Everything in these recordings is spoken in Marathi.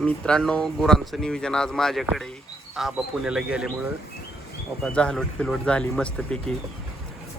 मित्रांनो गुरांचं नियोजन आज माझ्याकडे आबा पुण्याला गेल्यामुळं बाबा झालोट फिलोट झाली मस्तपैकी.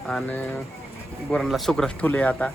आणि गुरांना सुग्रास ठुले आता.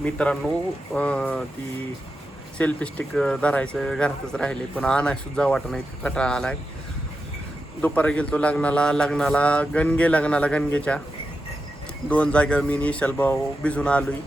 मित्रांनो ती सेल्फी स्टिक धरायचं घरातच राहिले पण आणायसुद्धा वाटत नाही कटाळा आहे दुपारी गेलतो लग्नाला लग्नाला गणगे लग्नाला गणगेच्या. दोन जागेवर मी निशाल भाऊ भिजून आलोय.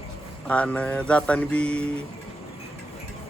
आणि जाताना बी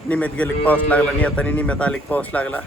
निम्यात गेले की पाऊस लागला आणि येताना निम्यात आले की पाऊस लागला.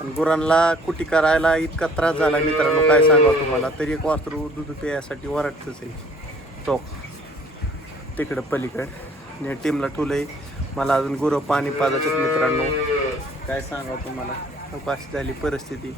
आणि गुरांना कुटी करायला इतका त्रास झाला मित्रांनो काय सांगा तुम्हाला? तरी एक वासरू दूध प्यायसाठी वरटतच आहे. चौक तिकडं पलीकडं. आणि टीमला ठुलंय मला अजून गुरं पाणी पाजायचे मित्रांनो. काय सांगा तुम्हाला? नको अशी झाली परिस्थिती.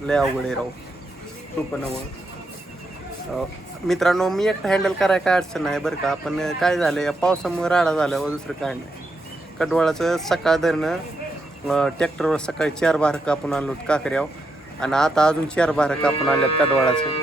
लय अवघड आहे राव. तू पण हवं हो. मित्रांनो मी एकटं हँडल करायला काय अडचण नाही बरं का. पण काय झालं या पावसामुळे राडा झाला व दुसरं काय नाही. कडवाळाचं सकाळ धरणं ट्रॅक्टरवर सकाळी चार बार कापून आणलो काकऱ्याव आणि आता अजून चार बार कापून आल्यात कडवाळाचं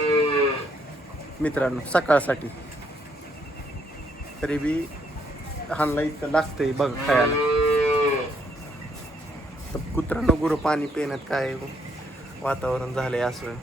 मित्रांनो सकाळसाठी. तरी बी हाणला इतकं लागतंय बघ खायला. तर कुत्र्यानं गुरं पाणी पिण्यात काय वातावरण झालंय असं.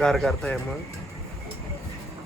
गार गार त्यामुळं.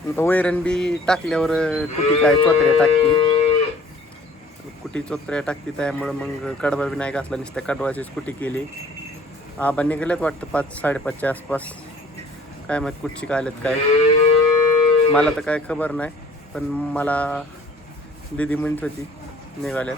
वैरण बी टाकल्यावर कुटी काय चोत्र्या टाकती. कुटी चोत्र्या टाकती त्यामुळं मग कडबा बी नाही घातला नुसत्या कडवाचीच कुटी केली. आबा निघाल्यात वाटतं पाच साडेपाचच्या आसपास. काय माहीत कुठची काय आल्यात काय. मला तर काय खबर नाही पण मला दिदी म्हणत होती निघाल्यात.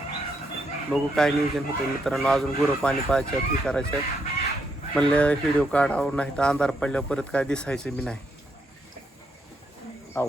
बघू काय नियोजन होतं मित्रांनो अजून गुरं पाणी पाहायच्यात हे करायच्यात. म्हणलं व्हिडिओ काढावं नाही तर अंधार पडल्यावर परत काय दिसायचं बी नाही. आव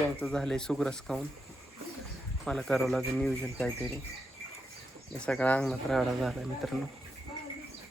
यांचं आहे सुग्रस खाऊन. मला करावं लागेल नियोजन काहीतरी. हे सगळा अंगणात राडा झाला मित्रांनो.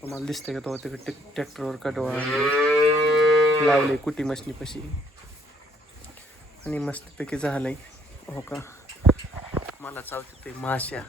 तुम्हाला दिसतंय का तो तिकडे टेक ट्रॅक्टरवर कडवा लावले कुटी मशनीपाशी आणि मस्तपैकी झालंय. हो का? मला चावते ते माश्या.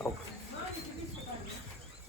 हो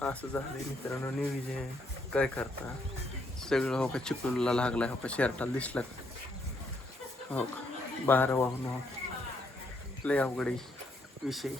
असं झालंय मित्रांनो. नियोजन काय करता? सगळं हो का चिपळूला लागलाय हो का शर्टाला दिसला का हो का? बाहेर वाहून हो. लय अवघड आहे विषय.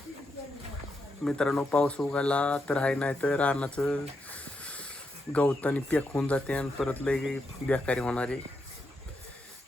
मित्रांनो पाऊस उगाला तर आहे नाही तर रानाचं गवतानी पेक होऊन जाते आणि परत लय बेकारी होणार आहे.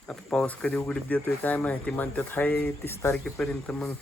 आता पाऊस कधी उघडीत देतोय काय माहिती म्हणतात आहे तीस तारखेपर्यंत मग.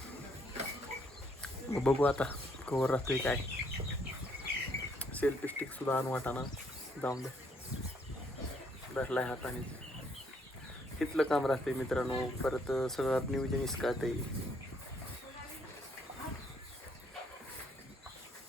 बघू आता कवर राहतोय काय. सेल्फी स्टिक सुद्धा आणू वाटाना जाऊन दे धरलाय हाताने. तिथलं काम राहते मित्रांनो. परत सगळं नियोजन इसकात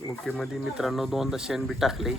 मुख्यमध्ये मित्रांनो दोनदा शेण बी टाकले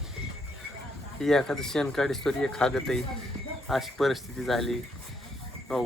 ही एखादं शेण काढीस तरी एक हागत आहे. अशी परिस्थिती झाली. हो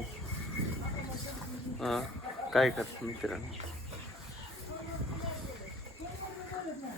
हां काय करत मित्रांनो?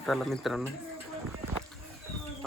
चला मित्रांनो.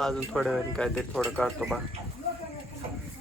अजून थोड्या वेळाने काहीतरी थोडं काढतो बा.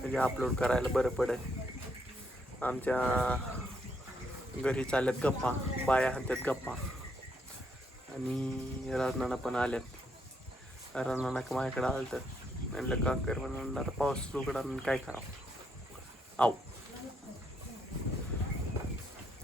म्हणजे अपलोड करायला बरं पडेल. आमच्या घरी चालल्यात गप्पा बाया हाणत्यात गप्पा. आणि राजनाना पण आल्यात. राजनाना का माझ्याकडे आलं तर म्हणलं का कर म्हणून आता पाऊस उघडा आणि काय करावं? आव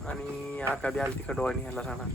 आणि एखादी बी आली कडवा ह्याला राहणार.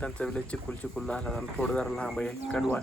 त्यांचा वेळेला चिकूल चिकूल झाला आणि थोडं जरा लांब आहे कडवा.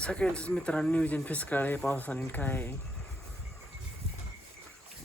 सगळ्यांचंच मित्रांनो नियोजन फिसकाळ आहे पावसाने काय आहे.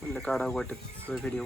म्हणलं काढा वाटत व्हिडिओ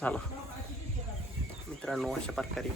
चला. मित्रांनो अशा प्रकारे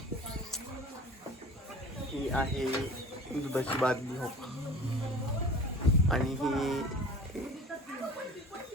ही आहे दुधाची बादली हो. आणि ही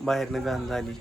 बाहेरनं घाण झाली.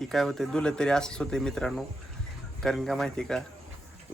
ही काय होतं दुलं तरी असंच होते मित्रांनो. कारण का माहिती का?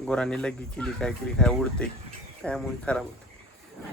गोराने लगी केली काय केली काय उडते त्यामुळे खराब होते?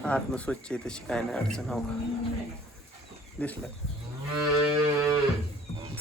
आतनं स्वच्छ आहे तशी काय नाही अडचण हो दिसलं.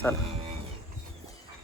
चला.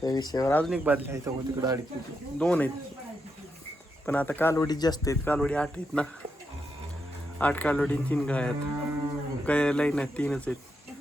त्या विषयावर अजून एक बादली आहे तो तिकडं अडीच होती दोन आहेत. पण आता कालवडी जास्त आहेत. कालवडी आठ आहेत ना? आठ कालवडी तीन गाय आहेत. काय लई नाही तीनच आहेत.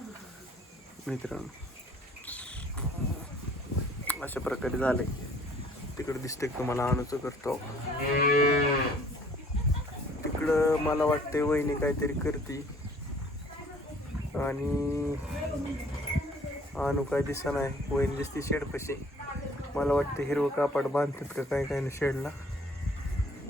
मित्रांनो. अशा प्रकारे झाले तिकडे दिसते तुम्हाला? आणूचं करतो. इकडं मला वाटते वहिनी काहीतरी करते आणि आणू काय दिसा नाही. वहीन दिसती शेडपाशी मला वाटतं हिरवं कापड बांधतात का काय काय ना शेडला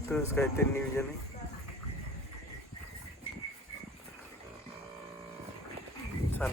तसंच काय ते नियोजन आहे. चला.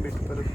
भेट परत.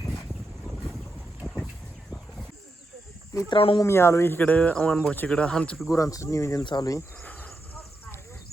मित्रांनो मी आलो इकडं अमान भाऊच्याकडं हांचं गुरांचं नियोजन चालू आहे.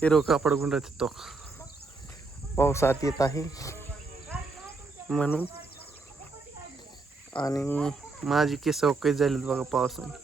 हिरो कापड गुंडात तो. पावसात येत आहे म्हणून. आणि माझी केस काही झालीत बघा पावसाने.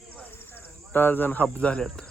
टाळजण हाप झाल्यात.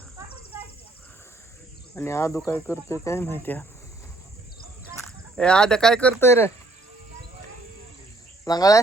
आणि आदू काय करतोय काय माहिती आहे? ए आद्या काय करतोय रे? सांगाळ्या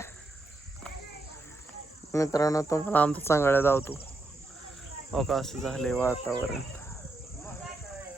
मित्रांनो तुम्हाला आमचं सांगाळ्या जावतो हो का असं झालंय वातावरण?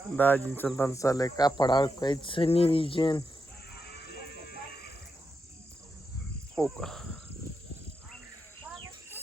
दाजींचं त्यांचं चाललंय कापड अडकायचं नियोजन हो का?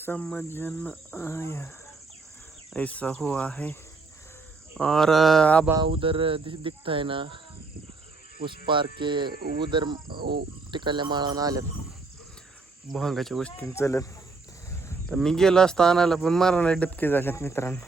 समजन आया. ऐसा हुआ है. और आबा उधर दिखता है ना? उस पार के उधर ओ, माळानं आल्यात. भोंगाच्या गोष्टी चलत तर मी गेलो असता आणायला पण मारायला डबके झाल्यात मित्रांनो.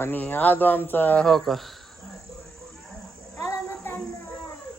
आणि आजो आमचा हो का?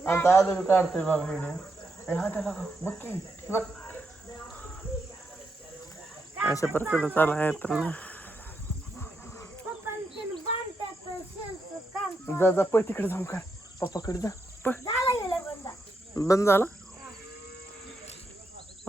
आमचा आजो बी काढतोय बाबा व्हिडिओ हा त्याला बघ की बघ. अशा प्रकारे चालू आहे तर ना. जा जा पळ तिकडे जाऊन काय पप्पाकडे जा पळ. बंद झाला?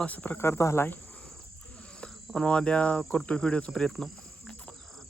असा प्रकार झालाय. आणि आद्या करतो व्हिडिओचा प्रयत्न.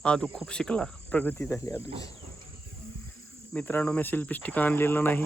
आदू खूप शिकला. प्रगती झाली आधीच मित्रांनो मी सेल्फी स्टिक आणलेलं नाही.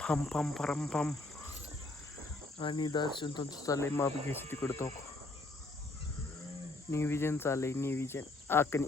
फाम फाम फरम फाम. आणि दर्शन त्यांचं चाललंय माप घ्यायचं तिकडं तो. निविजन चाललंय निविजन आकणी.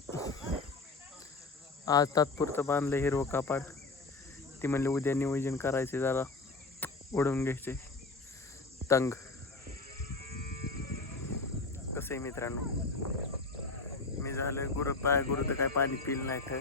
आज तात्पुरतं बांधलं हिरवं कापाड. ते म्हणले उद्या नियोजन करायचे जरा. ओढून घ्यायचे तंग. कसं आहे मित्रांनो? मी झालं गुरं पाय गुरं तर काय पाणी पिलं नाही तर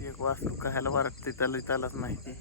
एक वासरू खायला वरटते त्याला त्यालाच माहिती.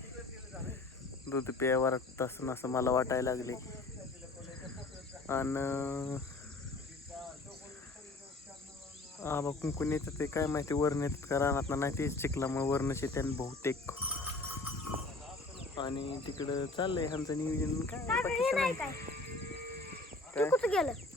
दूध प्याय वरटत असं असं मला वाटायला लागले. आणि आबा कुंकून येतात ते काय माहिती वरण येतात का रानात नाही तेच चिखलामुळे वरणच येते आणि बहुतेक. आणि तिकडं चाललंय ह्यांचं नियोजन. काय.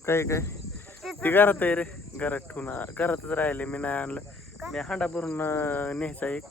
काय? काय? काय ते घरात आहे रे. घरात ठेवून घरातच राहिले. मी नाही आणलं. मी हांडा भरून न्यायचा एक.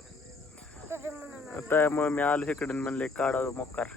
त्यामुळे मी आलो इकडे म्हणले काढावं मोकार.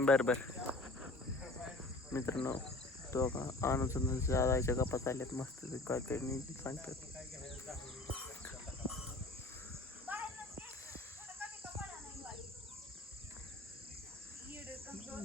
बर बर. मित्रांनो तो का अनुसंधान जायच्या गप्पा चालल्यात. मस्त काय ते सांगतात.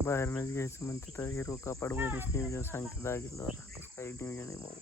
बाहेरनच घ्यायचं म्हणते तर हिरो कापड बहिणीच नियोजन सांगते दागितलं काही नियोजन आहे भाऊ?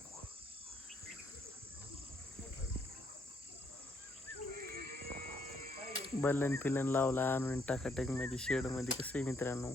बलन फिलन लावला आणून टाकाटक शेडमध्ये कसं आहे मित्रांनो?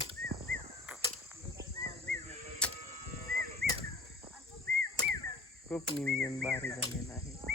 खूप नियोजन भारी झालेलं आहे.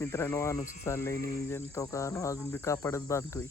मित्रांनो अनुचं चाललंय नियोजन तो का अनु अजून बी कापडच बांधतोय.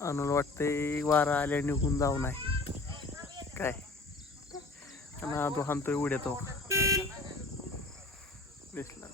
अनुला वाटतंय वारा आल्या निघून जाऊ नाही. काय? आणि आदू हाणतोय उड्या तो. दिसला.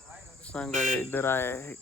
सांगाळे दर आहे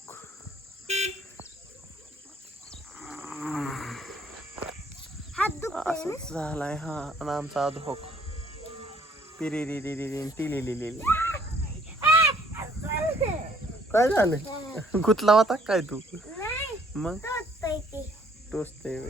हात दुखतोय असं झालाय हा. आणि आमचा आदू होक. पिरी रि रि टिली लि लि लि. काय झालं? गुतला होता काय तू? मग? टोचतोय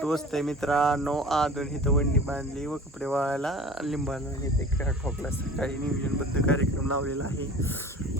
टोचतोय मित्रांनो आदून इथं वंडी बांधली व कपडे वाळायला लिंबाला खेळ ठोकला सकाळी नियोजनबद्ध कार्यक्रम लावलेला आहे.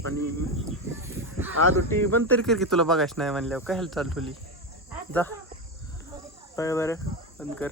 आणि आदू टी व्ही बंद तरी कर की तुला बघायचं नाही म्हणल्यावर. काय चाल तुली? जा. पळ बरं बंद कर.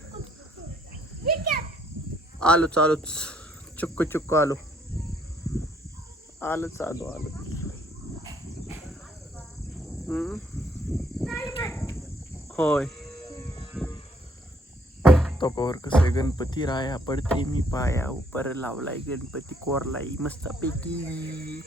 आलोच आलोच. चुक्क चुक्क आलो. आलं आलो. आलं होय. तो कोर कसं आहे? गणपती राया पडते मी पाया. उपर लावलाय गणपती कोरलाई मस्त पेकी.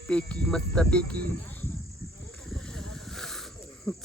पेकी मस्त पेकी.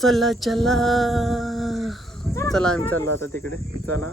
चला चला. चला आम्ही चाललो आता तिकडे. चला.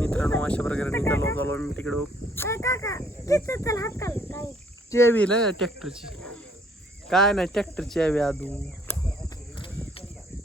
मित्रांनो अशा प्रकारे निघालो चालू आम्ही तिकडं. चेवी चावी ना ट्रॅक्टरची काय नाही ट्रॅक्टरची चावी आदू.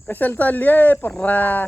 कशाला चालली आहे पर्रा?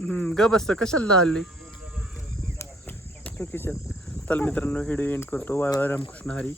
हम्म, ग बसत कशाला चालली? ठीक आहे चल. मित्रांनो व्हिडिओ एंड करतो. वाय वाय रामकृष्ण हरी.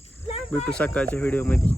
भेटू सकाळच्या व्हिडिओमध्ये